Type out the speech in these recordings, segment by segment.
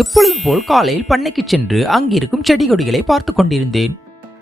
எப்பொழுதும் போல் காலையில் பண்ணைக்கு சென்று அங்கிருக்கும் செடி கொடிகளை பார்த்து கொண்டிருந்தேன்.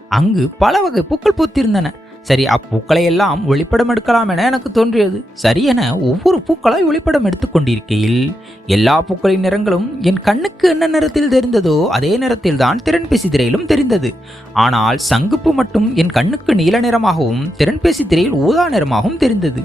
அங்கு பல வகை பூக்கள் பூத்திருந்தன. சரி அப்பூக்களை எல்லாம் ஒளிப்படம் எடுக்கலாம் என எனக்கு தோன்றியது. சரி என ஒவ்வொரு பூக்களாய் ஒளிப்படம் எடுத்துக் கொண்டிருக்கையில் எல்லா பூக்களின் நிறங்களும் என் கண்ணுக்கு என்ன நிறத்தில் தெரிந்ததோ அதே நிறத்தில் தான் திறன்பேசி திரையிலும் தெரிந்தது. ஆனால் சங்குப்பு மட்டும் என் கண்ணுக்கு நீல நிறமாகவும் திறன்பேசி திரையில் ஊதா நிறமாகவும் தெரிந்தது.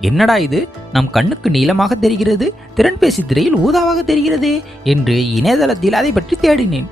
என்னடா இது? நம் கண்ணுக்கு நீளமாக தெரிகிறது திறன்பேசி திரையில் ஊதாவாக தெரிகிறதே என்று இணையதளத்தில் அதை பற்றி தேடினேன்.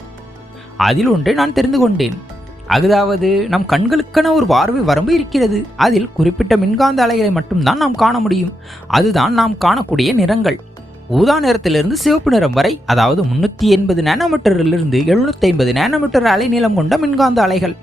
அதில் ஒன்றை நான் தெரிந்து கொண்டேன். அதாவது நம் கண்களுக்கென ஒரு பார்வை வரம்பு இருக்கிறது. அதில் குறிப்பிட்ட மின்காந்த அலைகளை மட்டும்தான் நாம் காண முடியும். அதுதான் நாம் காணக்கூடிய நிறங்கள். ஊதா நிறத்திலிருந்து சிவப்பு நிறம் வரை அதாவது முன்னூற்றி எண்பது நேனோமீட்டரிலிருந்து எழுநூற்றி ஐம்பது நேனோமீட்டர் அலைநீளம் கொண்ட மின்காந்த அலைகள்.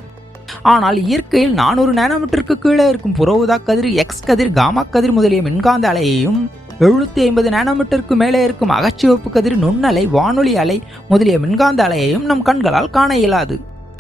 ஆனால் இயற்கையில் நானூறு நானோமீட்டருக்கு கீழே இருக்கும் புற கதிர் எக்ஸ் கதிர் காமா கதிர் முதலிய மின்காந்த அலையையும் எழுநூத்தி ஐம்பது நானோமீட்டருக்கு மேலே இருக்கும் அகச்சிவப்பு கதிர் நுண்ணலை வானொலி அலை முதலிய மின்காந்த அலையையும் நம் கண்களால் காண இயலாது.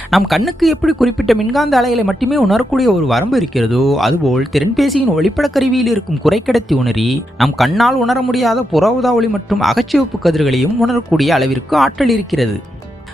நம் கண்ணுக்கு எப்படி குறிப்பிட்ட மின்காந்த அலைகளை மட்டுமே உணரக்கூடிய ஒரு வரம்பு இருக்கிறதோ அதுபோல் திறன்பேசியின் ஒளிப்பட கருவியில் இருக்கும் குறைக்கடத்தி உணரி நம் கண்ணால் உணர முடியாத புற ஒளி மற்றும் அகச்சிவப்பு கதிர்களையும் உணரக்கூடிய அளவிற்கு ஆற்றல் இருக்கிறது.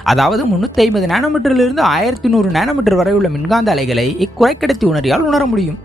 அதாவது முந்நூற்றி ஐம்பது நேனோமீட்டரிலிருந்து ஆயிரத்தி நூறு நேனோமீட்டர் வரை உள்ள மின்காந்த அலைகளை இக்குறைக்கடத்தி உணரியால் உணர முடியும்.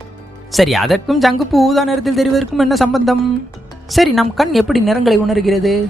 சரி அதற்கும் சங்குப்பு ஊதா நிறத்தில் தெரிவதற்கும் என்ன சம்பந்தம்? சரி நம் கண் எப்படி நிறங்களை உணர்கிறது?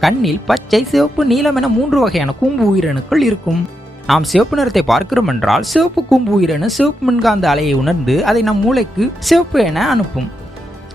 கண்ணில் பச்சை சிவப்பு நீலம் என மூன்று வகையான கூம்பு உயிரணுக்கள் இருக்கும். நாம் சிவப்பு நிறத்தை பார்க்கிறோம் என்றால் சிவப்பு கூம்பு உயிரணு சிவப்பு மின்காந்த அலையை உணர்ந்து அதை நம் மூளைக்கு சிவப்பு என அனுப்பும்.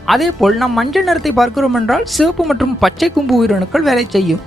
அதேபோல் நாம் மஞ்சள் நிறத்தை பார்க்கிறோம் என்றால் சிவப்பு மற்றும் பச்சை கூம்பு உயிரணுக்கள் வேலை செய்யும்.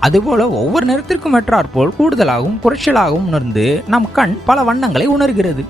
அதுபோல ஒவ்வொரு நிறத்திற்கும் ஏற்றாற்போல் கூடுதலாகவும் குறைச்சலாகவும் உணர்ந்து நம் கண் பல வண்ணங்களை உணர்கிறது.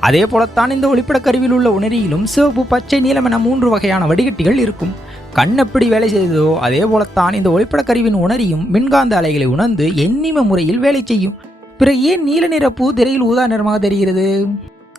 அதே போலத்தான் இந்த ஒளிப்படக் கருவியில் உள்ள உணரியிலும் சிவப்பு பச்சை நீலம் என மூன்று வகையான வடிகட்டிகள் இருக்கும். கண் எப்படி வேலை செய்ததோ அதே போலத்தான் இந்த ஒளிப்படக் கருவியின் உணரியும் மின்காந்த அலைகளை உணர்ந்து எண்ணிம முறையில் வேலை செய்யும். பிறகு ஏன் நீல நிற பூ திரையில் ஊதா நிறமாக தெரிகிறது?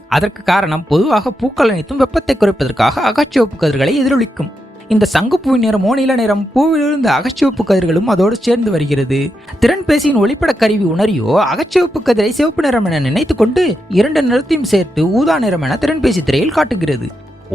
அதற்கு காரணம் பொதுவாக பூக்கள் அனைத்தும் வெப்பத்தை குறைப்பதற்காக அகச்சிவப்பு கதிர்களை எதிரொலிக்கும். இந்த சங்குப்பூ நிறமோ நீல நிறம் பூவிலிருந்து அகச்சிவப்பு கதிர்களும் அதோடு சேர்ந்து வருகிறது. திறன்பேசியின் ஒளிப்பட கருவி உணரியோ அகச்சிவப்பு கதிரை சிவப்பு நிறம் என நினைத்து கொண்டு இரண்டு நிறத்தையும் சேர்த்து ஊதா நிறம் என திறன்பேசி திரையில் காட்டுகிறது.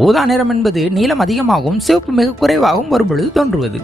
ஊதா நிறம் என்பது நீளம் அதிகமாகவும் சிவப்பு மிக குறைவாகவும் வரும்பொழுது தோன்றுவது.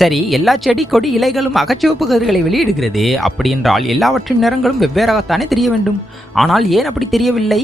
சரி எல்லா செடி கொடி இலைகளும் அகச்சிவப்பு கதிர்களை வெளியிடுகிறது அப்படி என்றால் எல்லாவற்றின் நிறங்களும் வெவ்வேறாகத்தானே தெரிய வேண்டும். ஆனால் ஏன் அப்படி தெரியவில்லை?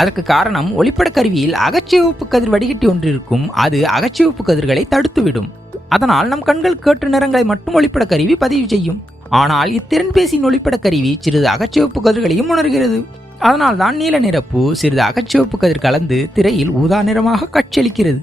அதற்கு காரணம் ஒளிப்பட கருவியில் அகச்சிவப்பு கதிர் வடிகட்டி ஒன்று இருக்கும் அது அகச்சிவப்பு கதிர்களை தடுத்துவிடும். அதனால் நம் கண்கள் கேட்டு நிறங்களை மட்டும் ஒளிப்பட கருவி பதிவு செய்யும். ஆனால் இத்திறன்பேசியின் ஒளிப்பட கருவி சிறிது அகச்சிவப்பு கதிர்களையும் உணர்கிறது. அதனால்தான் நீல நிறப்பு சிறிது அகச்சிவப்பு கதிர் கலந்து திரையில் ஊதா நிறமாக காட்சியளிக்கிறது.